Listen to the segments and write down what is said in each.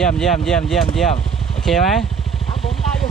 ยี่ยมเยี่ยมเยี่ยมเยี่ยมเยี่ยมโอเคไหม ครับผมได้อยู่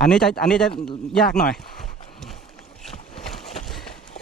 อันนี้จะอันนี้จะยากหน่อย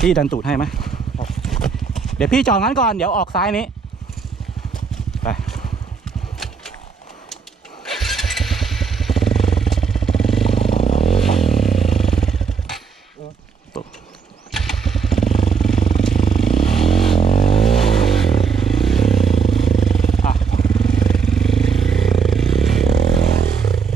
พี่ดันตูดให้ไหมเดี๋ยวพี่จอดงั้นก่อน เดี๋ยวออกซ้ายนี้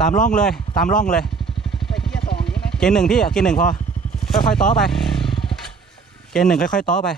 ตามร่องเลยตามร่องเลยใส่เกียร์สองใช่ไหมเกณฑ์หนึ่งพี่อะเกณฑ์หนึ่งพอ ค่อยๆต้อไป เกณฑ์หนึ่งค่อยๆต้อไป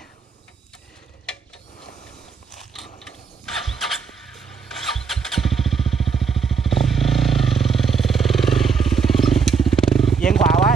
เอียงขวาไว้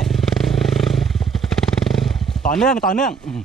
ต่อเนื่องต่อเนื่องอืม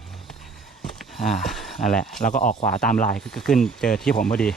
อ่านั่นแหละ แล้วก็ออกขวาตามลายก็ขึ้นเจอที่ผมพอดี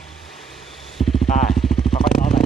ไปค่อยๆต้อไป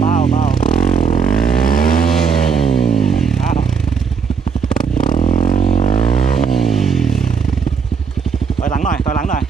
เบาเบาอ้าวถอยหลังหน่อยถอยหลังหน่อย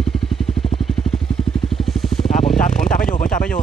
อ่าผมจับผมจับไปอยู่ผมจับไปอยู่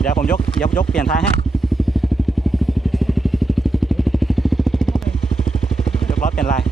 เดี๋ยวผมยกยกยกเปลี่ยนท้ายให้ ยกล้อเปลี่ยนลาย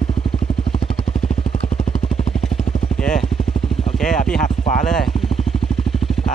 โอเค โอเค อะพี่หักขวาเลยไป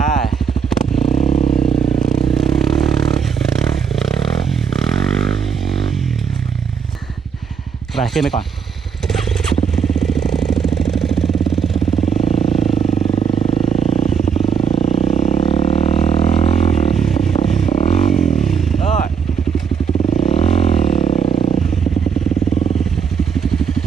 ไป ขึ้นไปก่อน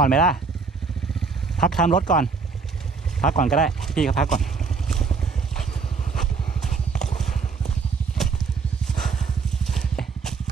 ก่อนไหมล่ะ พักทำรถก่อน พักก่อนก็ได้ พี่ก็พักก่อน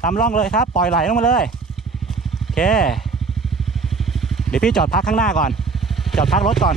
ตามร่องเลยครับ ปล่อยไหลลงมาเลย โอเค เดี๋ยวพี่จอดพักข้างหน้าก่อน จอดพักรถก่อน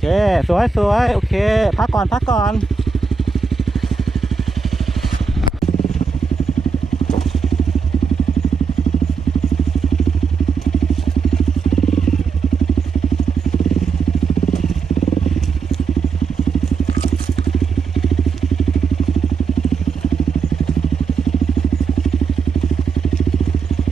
เค สวยสวยโอเค พักก่อน พักก่อน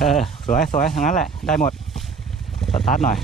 เออสวยสวยทั้งนั้นแหละ ได้หมด สตาร์ทหน่อย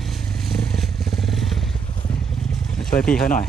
ช่วยพี่เขาหน่อย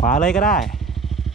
ขวาเลยก็ได้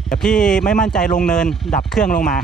แต่พี่ไม่มั่นใจลงเนิน ดับเครื่องลงมา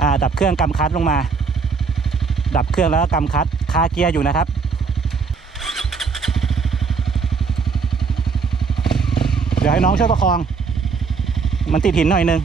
อ่า ดับเครื่องกำคัดลงมา ดับเครื่องแล้วก็กำคัดคาเกียร์อยู่นะครับ เดี๋ ยวให้น้องช่วยประคอง มันติดหินหน่อยนึง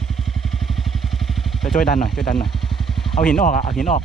จะช่วยดันหน่อยช่วยดันหน่อย เอาหินออกอะเอาหินออก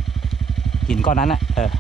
หินก้อนนั้นอะเออ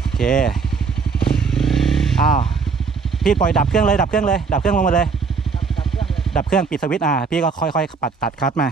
โอเค อ้าว พี่ปล่อยดับเครื่องเลยดับเครื่องเลย ดับเครื่องลงมาเลย ดับดับเครื่องเลยดับเครื่องปิดสวิตช์อ่าพี่ก็ค่อยๆปัดตัดคลัตช์มา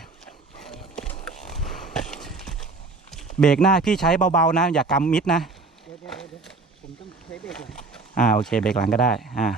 เบรกหน้าพี่ใช้เบาๆนะ อย่ากำมิดนะเดี๋ยวเดี๋ยวเดี๋ยวผมต้องใช้เบรกหลังอ่าโอเคเบรกหลังก็ได้ อ่า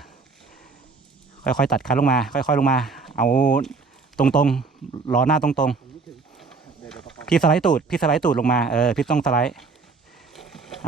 ค่อยๆตัดคันลงมา ค่อยๆลงมา เอาตรงๆล้อหน้าตรงๆ พี่สไลด์ตูด พี่สไลด์ตูดลงมา เออ พี่ต้องสไลด์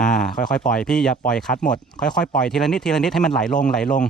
อ่า ค่อยๆปล่อย พี่อย่าปล่อยคัดหมด ค่อยๆปล่อยทีละนิดทีละนิดให้มันไหลลงไหลลง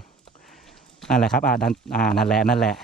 นั่นแหละครับ อ่าดัน อ่า นั่นแหละ นั่นแหละ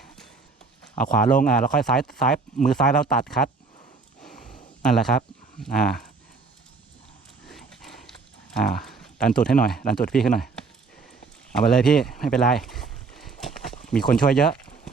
เอาขวาลง อ่า แล้วค่อยซ้าย ซ้าย มือซ้ายเราตัดคัด นั่นแหละครับ อ่า อ่า ดันตูดให้หน่อย ดันตูดพี่ขึ้นหน่อย เอาไปเลยพี่ ไม่เป็นไร มีคนช่วยเยอะ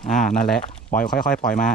อ่า นั่นแหละ ปล่อยค่อยๆ ปล่อยมา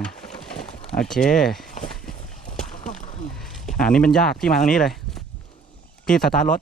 โอเค อ่านี่มันยาก พี่มาตรงนี้เลย พี่สตาร์ทรถ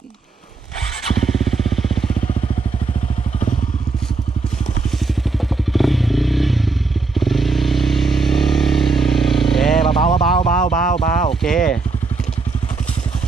โอเคเบาๆเบาๆเบาๆเบาๆเบาๆโอเค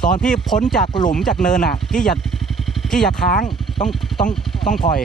ตอนพี่พ้นจากหลุมจากเนินอะ พี่อย่า พี่อย่าค้าง ต้อง ต้อง ต้องปล่อย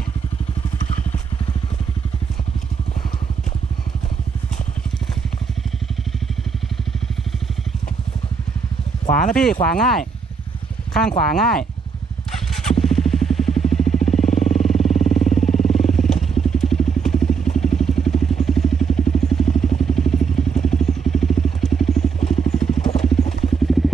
ขวานะพี่ขวาง่าย ข้างขวาง่าย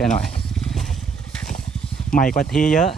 แกหน่อย ใหม่กว่าทีเยอะ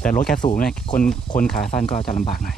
แต่รถแกสูงเนี่ยคนคนขาสั้นก็จะลำบากหน่อย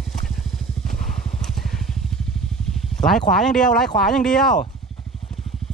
ไล่ขวาอย่างเดียวไล่ขวาอย่างเดียว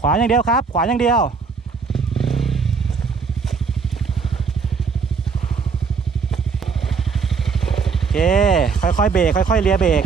ขวาอย่างเดียวครับ ขวาอย่างเดียวโอเคค่อยๆเบรกค่อยๆเลียเบรก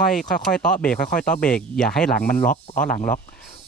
ค่อยๆค่อยๆเตาะเบรกค่อยๆเตาะเบรกอย่าให้หลังมันล็อกล้อหลังล็อก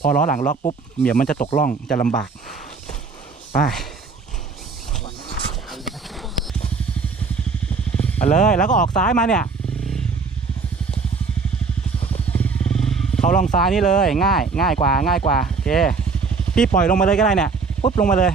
อล้อหลังล็อกปุ๊บเดี๋ยวมันจะตกล่องจะลำบากไปมาเลยแล้วก็ออกซ้ายมาเนี่ย เขาลองซ้ายนี่เลยง่าย ง่ายกว่าง่ายกว่าโอเคพี่ปล่อยลงมาเลยก็ได้เนี่ยปุ๊บลงมาเลย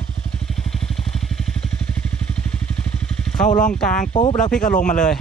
เข้าล่องกลางปุ๊บแล้วพี่ก็ลงมาเลย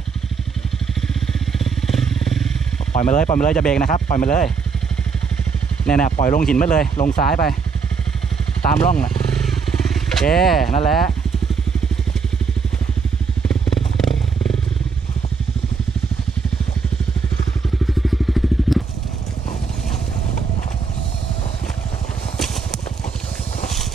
ปล่อยมาเลยปล่อยมาเลยจะเบรกนะครับ ปล่อยมาเลย เนี่ยนะปล่อยลงหินไปเลย ลงซ้ายไป ตามร่องน่ะโอเค นั่นแหละ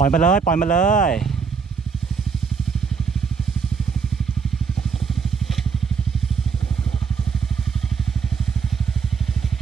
ล่อยมาเลย ปล่อยมาเลย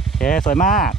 โอเค สวยมาก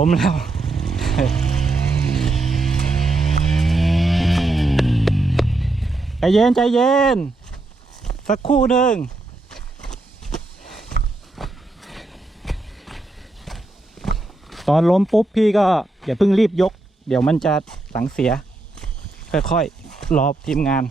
ล้มแล้วใจเย็นใจเย็น สักครู่หนึ่งตอนล้มปุ๊บพี่ก็อย่าเพิ่งรีบยก เดี๋ยวมันจะสังเสีย ค่อยๆรอทีมงาน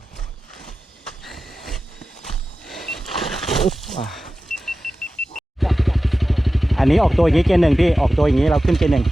อุ๊บอะ อันนี้ออกตัวอย่างนี้เกณฑ์หนึ่งพี่ออกตัวอย่างนี้เราขึ้นเกณฑ์หนึ่ง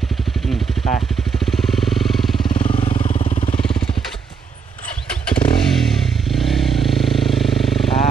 อืมไปอ่า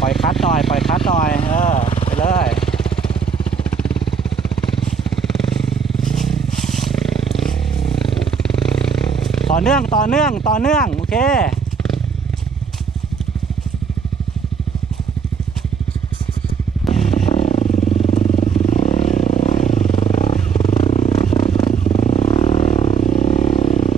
ปล่อยคัดหน่อยปล่อยคัดหน่อยเออไปเลยต่อเนื่องต่อเนื่องต่อเนื่องโอเค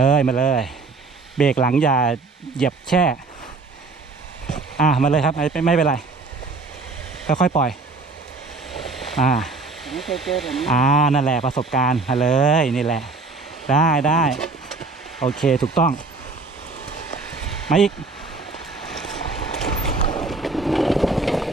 เลยมาเลย เบรกหลังอย่าเหยียบแช่ อ่ามาเลยครับไม่ไม่เป็นไรค่อยๆปล่อย อ่าไม่เคยเจอแบบนี้อ่านั่นแหละประสบการณ์มาเลยนี่แหละ ได้ได้โอเคถูกต้องมาอีก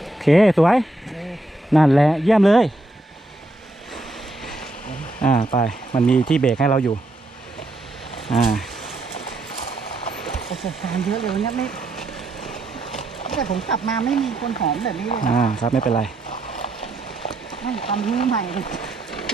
โอเคสวย นั่นแหละเยี่ยมเลย อ่าไปมันมีที่เบรกให้เราอยู่ อ่าประสบการณ์เยอะเลยวันนี้ไม่แต่ผมกลับมาไม่มีคนหอมแบบนี้เลยอ่าครับไม่เป็นไรให้ความรู้ใหม่เลย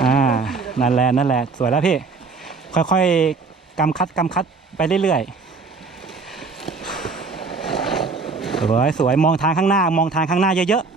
อ่านั่นแหละนั่นแหละ สวยแล้วพี่ ค่อยๆกำคัดกำคัดไปเรื่อยๆสวยสวยมองทางข้างหน้ามองทางข้างหน้าเยอะๆ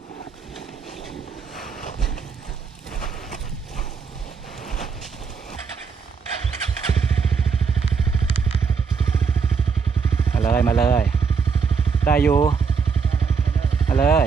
เลยมาเลย ได้อยู่ มาเลย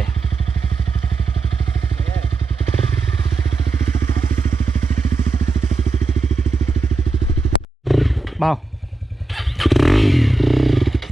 เบา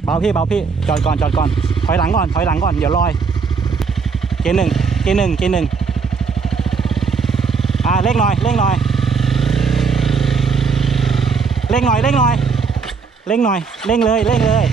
เบาพี่เบาพี่ จอดก่อนจอดก่อน ถอยหลังก่อน ถอยหลังก่อน เดี๋ยวลอย เกียร์หนึ่งเกียร์หนึ่งเกียร์หนึ่งอ่าเร่งหน่อยเร่งหน่อยเร่งหน่อยเร่งหน่อยเร่งหน่อยเร่งเลยเร่งเลย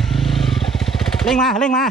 เร่งมาเร่งมา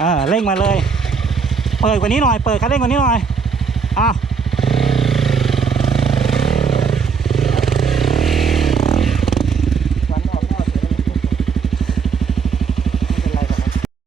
อ่าเร่งมาเลย เปิดกว่านี้หน่อย เปิดคันเร่งกว่านี้หน่อยอ้าว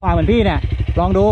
ว่าเหมือนพี่เนี่ย ลองดู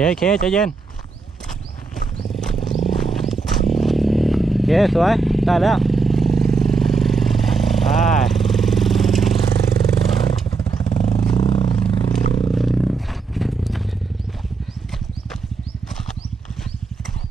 เคโอเคใจเย็นโอเคสวย ได้แล้วไป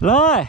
เลย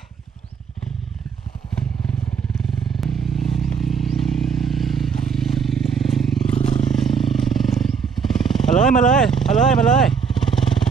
มาเลย มาเลย มาเลย มาเลย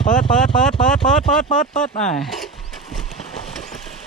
ปิดเปิดเปิดเปิดเปิดเปิดเปิดเปิดอ่า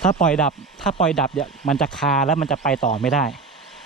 ถ้าปล่อยดับ ถ้าปล่อยดับเนี่ยมันจะคาแล้วมันจะไปต่อไม่ได้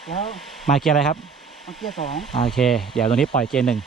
แล้วมาเกียร์อะไรครับเอาเกียร์สองโอเค เดี๋ยวตัวนี้ปล่อยเกียร์หนึ่ง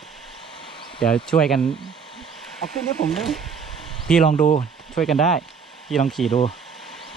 เดี๋ยวช่วยกันเอาขึ้นให้ผมด้วยพี่ลองดูช่วยกันได้ พี่ลองขี่ดู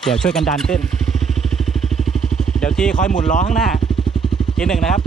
เดี๋ยวช่วยกันดันขึ้น เดี๋ยวที่คอยหมุนล้อข้างหน้าเกียร์หนึ่งนะครับ